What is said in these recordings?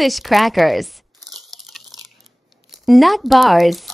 Goldfish crackers. Nut bars.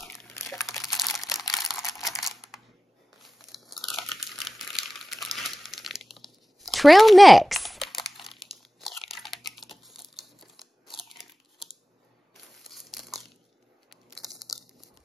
Trail mix.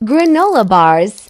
Granola bars.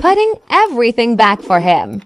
Putting everything back for him.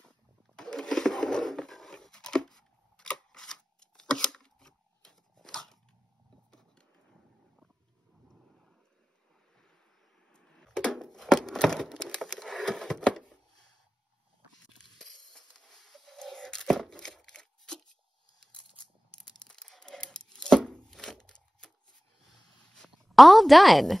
All done!